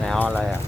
แนวอะไรอะ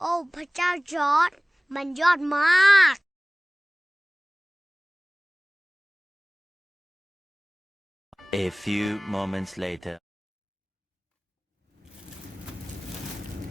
โอ้พระเจ้าจอดมันยอดมาก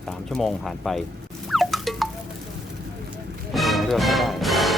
สามชั่วโมงผ่านไปเรื่อกไม่ได้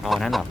เอาอันนั้นเหรอ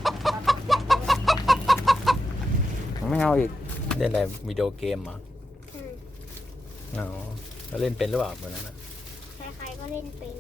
ยังไม่เอาอีกเล่นอะไรวิดีโอเกมเหรอเอาแล้วเล่นเป็นหรือเปล่าเหมือนนั้นน่ะใครๆก็เล่นเป็น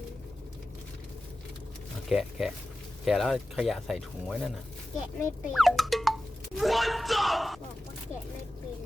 เอาแกะแกะแกะแล้วขยะใส่ถุงไว้นั่นน่ะ แกะไม่เป็น What the บอกว่าแกะไม่เป็น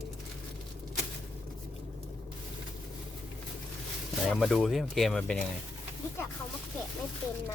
ไหนเอามาดูที่เกมมันเป็นยังไง รู้จักเขาว่าแกะไม่เป็นไหม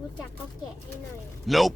รู้จักก็แกะให้หน่อย Nope.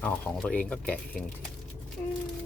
เอาของตัวเองก็แกะเองสิอืม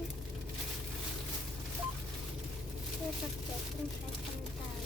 เพื่อจะแกะต้องใช้คำตาม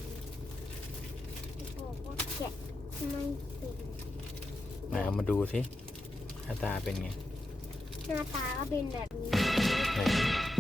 บอกว่าแกะไม่เป็นไหนเอามาดูสิหน้าตาเป็นไงหน้าตาก็เป็นแบบนี้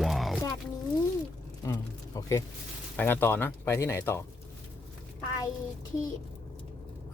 Wow. แบบนี้ อืมโอเค ไปกันต่อนะ ไปที่ไหนต่อไปที่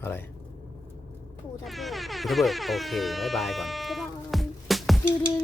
อะไร ภูทับเบิกพุทธเบิกโอเคบายบายก่อนบ๊ายบายดูดิ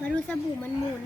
มาดูสบู่มันหมุน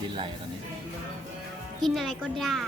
ดินอะไหลตอนนี้ กินอะไรก็ได้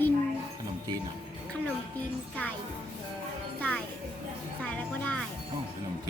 กินขนมจีนเหรอขนมจีนใส่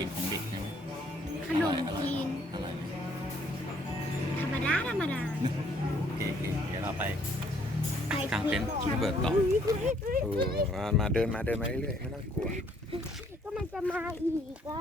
ขนมจีนของเด็กใช่ไหมขนมจีนอร่อยไหมธรรมดาธรรมดาโอเคโอเคเดี๋ยวเราไปไปกางเต็นท์ที่ระเบิดต่อเออมาเดินมาเดินมาเรื่อยๆไม่ต้องกลัว ก็มันจะมาอีกอะ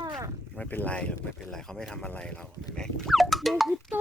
ไม่เป็นไรหรอกไม่เป็นไรเขาไม่ทำอะไรเราเห็นไหมมันคือโต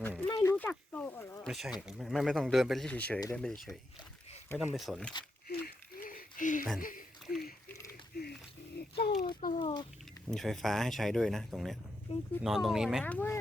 อืมไม่รู้จักโตเหรอไม่ใช่ไม่ไม่ไม่ต้องเดินไปเฉยๆเดินไปเฉยๆไม่ต้องไปสนนั่นโตโต มีไฟฟ้าให้ใช้ด้วยนะตรงเนี้ยมันคือนอนตรงนี้ไหมโะเว้ย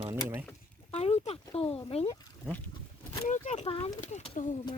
นอนนี่ไหมป้ารู้จักโตไหมเนี่ยฮะไม่รู้จักป้ารู้จักโตไหม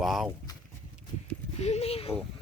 ว้าวไม่โอ้โห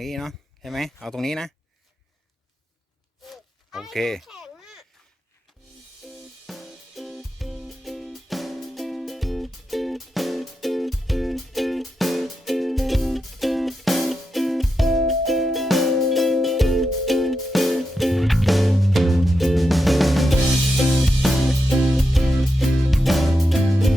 รงนี้เนาะใช่ไหมเอาตรงนี้นะ โอเค แข็ง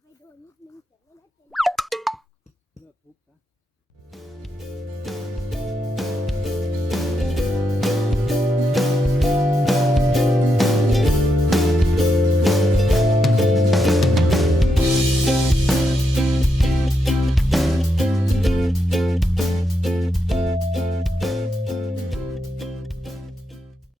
ไปโดนนิดนึงเสียงไม่ได้เป็นเลิกทุบซะ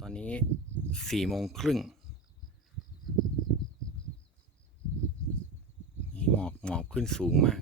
ตอนนี้สี่โมงครึ่งนี่หมอกหมอก ขึ้นสูงมาก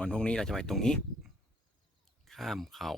วันพรุ่งนี้เราจะไปตรงนี้ ข้ามเขา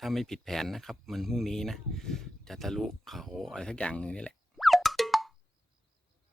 ถ้าไม่ผิดแผนนะครับ มันพรุ่งนี้นะ จะทะลุเขาอะไรสักอย่างหนึ่งนี่แหละ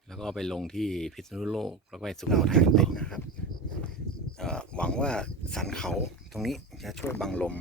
แล้วก็ไปลงที่พิษณุโลกแล้วก็ไปสุโขทัยกันต่อนะครับหวังว่าสันเขาตรงนี้จะช่วยบังลม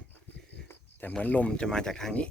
แต่เหมือนลมจะมาจากทางนี้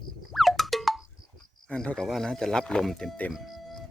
นั่นเท่ากับว่านะจะรับลมเต็ม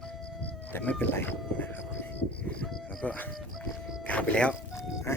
ๆ แต่ไม่เป็นไรนะครับ แล้วก็กาไปแล้วนะ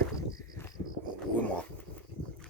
โอ้โหหมอก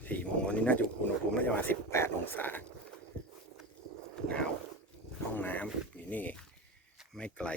สี่โมงวันนี้น่าจะอุณหภูมิน่าจะมาสิบแปดองศาหนาวห้องน้ำอยู่นี่ ไม่ไกล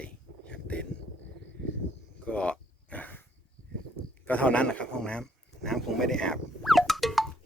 จากเต็นท์ก็ก็เท่านั้นนะครับ ห้องน้ำน้ำคงไม่ได้อาบ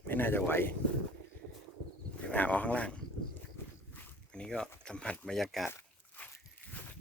ไม่น่าจะไหวเดี๋ยวอาบเอาข้างล่าง อันนี้ก็สัมผัสบรรยากาศ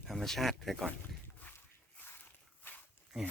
ธรรมชาติไปก่อนนี่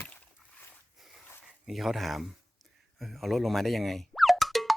นี่เขาถาม เอารถลงมาได้ยังไง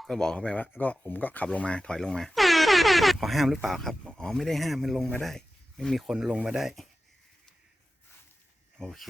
ก็บอกเขาไปว่า ก็ผมก็ขับลงมาถอยลงมาเขาห้ามหรือเปล่าครับอ๋อไม่ได้ห้ามมันลงมาได้ ไม่มีคนลงมาได้ โอเค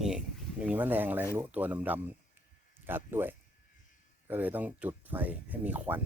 นี่มันมีแมลงอะไรไม่รู้ตัวดำๆกัดด้วย ก็เลยต้องจุดไฟให้มีควัน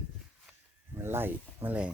มันไล่แมลง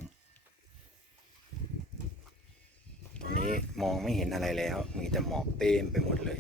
ตอ นนี้มองไม่เห็นอะไรแล้ว มีแต่หมอกเต็มไปหมดเลย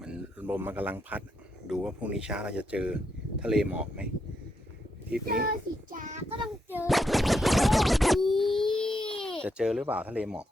มันลมมันกำลังพัด ดูว่าพรุ่งนี้เช้าเราจะเจอทะเลหมอกไหมทริปเจนี้อสิจ้าก็ต้องเจอนี่จะเจอหรือเปล่าทะเลหมอก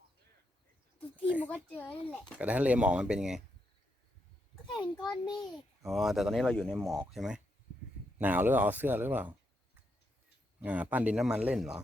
ทุกทีมันก็เจอนั่นแหละ แต่ทะเลหมอกมันเป็นยังไงก็แค่เป็นก้อนเมฆอ๋อแต่ตอนนี้เราอยู่ในหมอกใช่ไหมหนาวหรือเปล่าเอาเสื้อหรือเปล่าอ่าปั้นดินน้ำมันเล่นเหรอ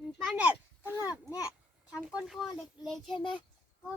มันปั้นแบบก็แบบเนี่ย ทำก้อนๆเล็กๆใช่ไหมก็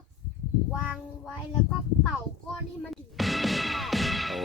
วางไว้แล้วก็เป่าก้อนให้มันถึงที่ได้โอ้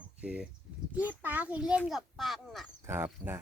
โอเค ที่ป้าเคยเล่นกับปังอะ ครับได้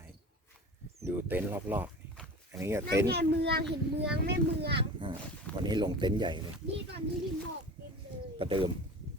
ดูเต็นท์รอบๆ อันนี้ก็นั่เต็นนท์ไงเมืองเห็นเมืองไม่เมืองอ่าวันนี้ลงเต็นท์ใหญ่เลยนี่ตอนนี้มีหมอกเต็มเลยประเดิม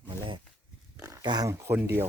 มาแรกกลางคนเดียว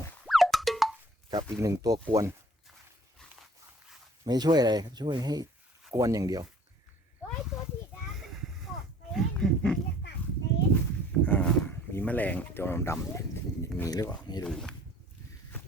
กับอีกหนึ่งตัวกวน ไม่ช่วยอะไรครับช่วยให้กวนอย่างเดียว โอ้ยตัวสีดำมันเกาะเต็นท์ มันจะกัดเต็นท์อ่ามีแมลงตัวดำๆมีหรือเปล่าไม่รู้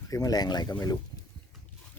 คือแมลงอะไรก็ไม่รู้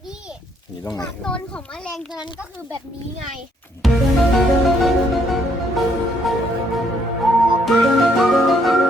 นี่มีตรงไหนตัวตนของแมลงตัวนั้นก็คือแบบนี้ไง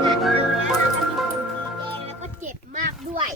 กัดเราแล้วมันมีขนสีแดงแล้วก็เจ็บมากด้วย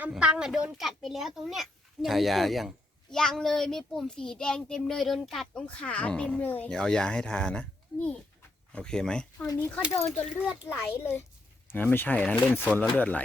อัมปังอะโดนกัดไปแล้วตรงเนี้ยงทายามีปุ่มยังยังเลยมีปุ่มสีแดงเต็มเลยโดนกัดตรงขาอืมเต็มเลย เดี๋ยวเอายาให้ทานะ นี่ โอเคไหมตอนนี้เขาโดนจนเลือดไหลเลยนะไม่ใช่นะเล่นโซนแล้วเลือดไหล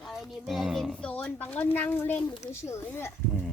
ไอ้นี่ไม่ได้เล่นโซนบังก็นั่งเล่นอยู่เฉยๆเนี่ยอืม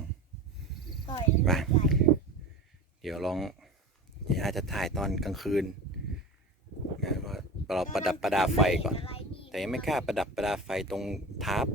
ต่อยแล้วเลือดไหลเลยเดี๋ยวลองยาจะถ่ายตอนกลางคืนนะว่าเราประดับประดาไฟก่อน แต่ยังไม่กล้าประดับประดาไฟตรงทาร์ป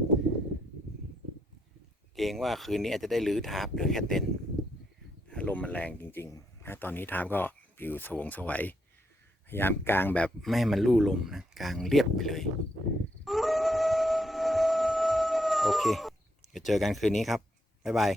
เกรงว่าคืนนี้อาจจะได้รื้อทาร์ปเหลือแค่เต็นท์ถ้าลมมันแรงจริงๆนะตอนนี้ทาร์ปก็ ปิวสวงสวัยพยายามกลางแบบไม่ให้มันลู่ลมนะกลางเรียบไปเลย โอเคเดี๋ยวเจอกันคืนนี้ครับ บ๊ายบาย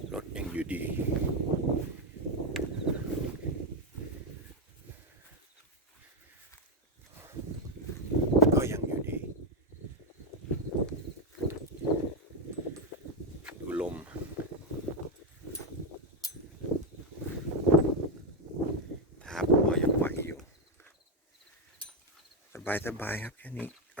ายสบายครับแค่นี้อ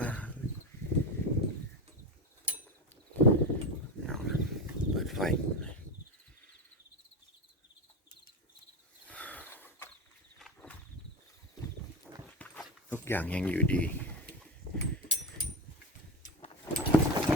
เปิดไฟทุกอย่างยังอยู่ดี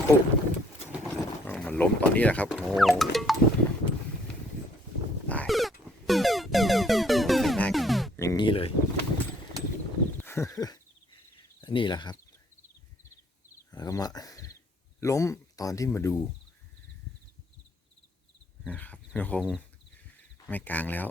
โอ้อ้าวมันล้มตอนนี้แหละครับ โอ้ นี่แหละครับแล้วก็มาล้มตอนที่มาดูนะครับคงไม่กลางแล้ว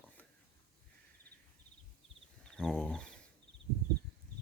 โอ้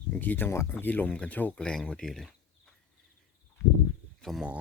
เมื่อกี้จังหวะเมื่อกี้ลมกันโชกแรงพอดีเลย สมอ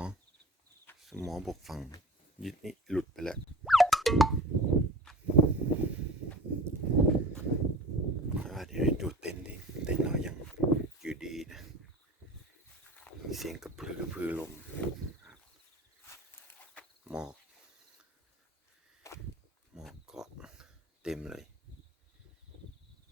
สมอบกฝั่งยึดนี่หลุดไปแล้วว่าเดี๋ยวดูเต็นท์ดิเต็นท์เรายังอยู่ดีนะ มี เสียงกระพือกระพือลมหมอกหมอกเกาะเต็มเลย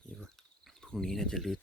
นี่ว่าพรุ่งนี้น่าจะรื้อ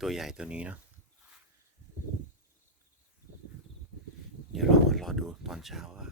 ตัวใหญ่ตัวนี้เนาะ เดี๋ยวเรามารอดูตอนเช้าว่า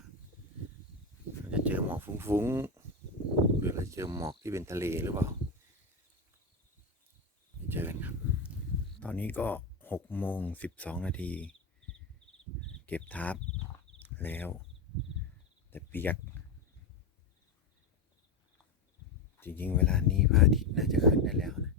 เราจะเจอหมอกฟุ้งๆ หรือเราเจอหมอกที่เป็นทะเลหรือเปล่า เจอกันครับ ตอนนี้ก็หกโมงสิบสองนาที เก็บทับแล้ว แต่เปียก จริงๆ เวลานี้พระอาทิตย์น่าจะขึ้นได้แล้วนะ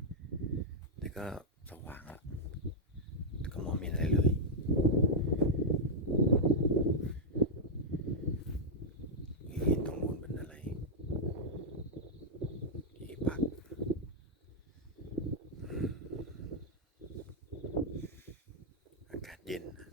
แต่ก็สว่างละก็มองไม่เห็นอะไรเลย เห็นตรงนู้นเป็นอะไร ที่พักอืมอากาศเย็นนะ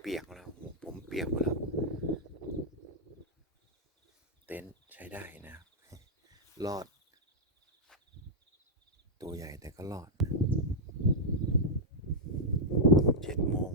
เปียกหมดแล้ว ผมเปียกหมดแล้ว เต็นท์ใช้ได้นะครับ รอด ตัวใหญ่แต่ก็รอดนะเจ็ดโมง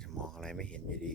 จะมองอะไรไม่ เห็นอยู่ดี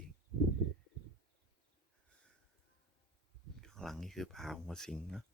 ข้างหลังนี่คือผาหัวสิงเนอะ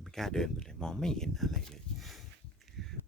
ไม่กล้าเดินไปเลย มองไม่เห็นอะไรเลย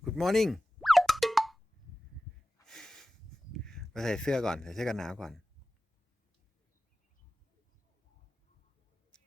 Good morning ไปใส่เสื้อก่อน ใส่เสื้อกันหนาวก่อน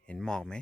เห็นหมอกไหม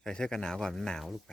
ใส่เสื้อกันหนาวก่อนมันหนาวลูกไป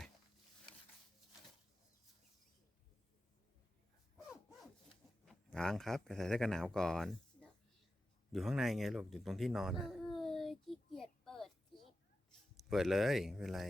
ล้างครับไปใส่เสื้อกันหนาวก่อน อยู่ข้างในไงลูกอยู่ตรงที่นอนเออะ อขี้เกียจเปิดอีกเปิดเลยไม่เป็นไร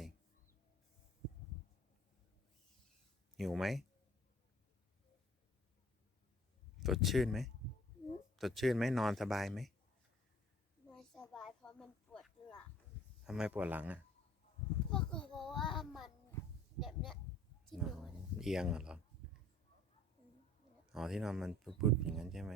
หิวไหมสดชื่นไหมสดชื่นไหมนอนสบายไหมไม่สบายเพราะมันปวดหลังทำไมปวดหลังอะเพราะเขาบอกว่ามันแบบเนี้ยที่นอนอะเอียงเหรอ อ๋อที่นอนมันปุ๊บๆอย่างนั้นใช่ไหม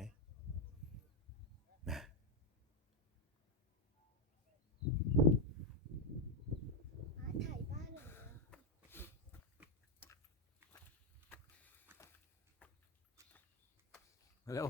นะหาถ่เร็ว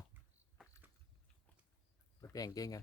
ไปเปลี่ยนเกงกัน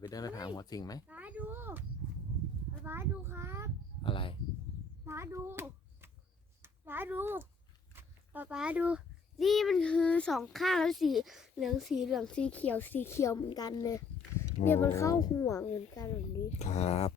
ไปเดินไปผาหัวสิงไหมป้าดูป้าดูครับ อะไรป้าดูป้าดู ป๊าป๊าดู นี่มันคือสองข้างแล้วสีเหลืองสีเหลืองสีเขียวสีเขียวเหมือนกันเลยเนี่ยมันเข้าหัวเหมือนกันแบบนี้ครับ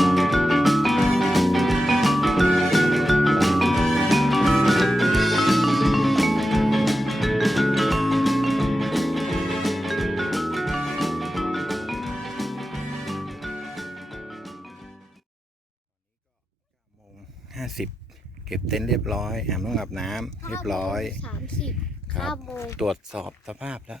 อยอาบน้ำอาบน้ำเรียบร้อยสามสิบครัเก้าบโมงตรวจสอบสภาพแล้ว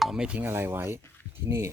เราไม่ทิ้งอะไรไว้ที่นี่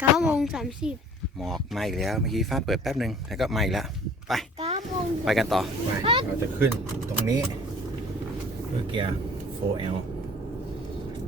เก้าโมงสามสิบหมอกมาอีกแล้วเมื่อกี้ฟ้าเปิดแป๊บหนึ่งแล้วก็มาอีกแล้วไปเก้าโมงไปกันต่อไปเราจะขึ้นตรงนี้เพื่อเกียร์ 4L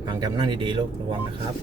ฟังกำนั่งดีๆลูกระวังนะครับ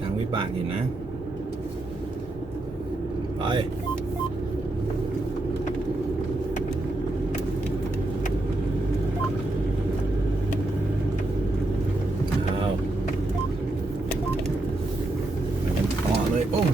ทางวิบากเห็นนะ ไป เอาไปกันต่อเลยโอ้ม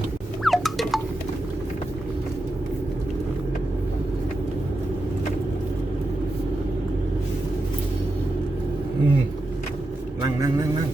อืม นั่งนั่งนั่ง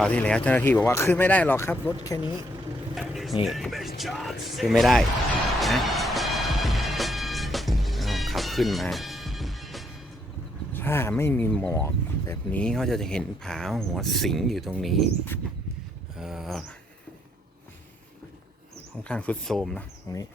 คราวที่แล้วเจ้าหน้าที่บอกว่าขึ้นไม่ได้หรอกครับรถแค่นี้ นี่ขึ้นไม่ได้นะเอาขับขึ้นมา ถ้าไม่มีหมอกแบบนี้เขาจะเห็นผาหัวสิงอยู่ตรงนี้เอ่อค่อนข้างสุดโทรมนะตรงนี้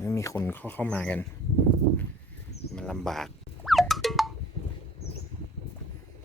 ไม่มีคนเข้าเข้ามากัน มันลำบาก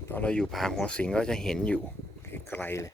ตอนเราอยู่ผาหัวสิงก็จะเห็นอยู่ ไกลเลย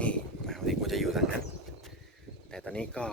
นี่แมวที่ควรจะอยู่ทางนั้น แต่ตอนนี้ก็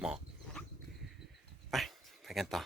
หมอกไปไปกันต่อ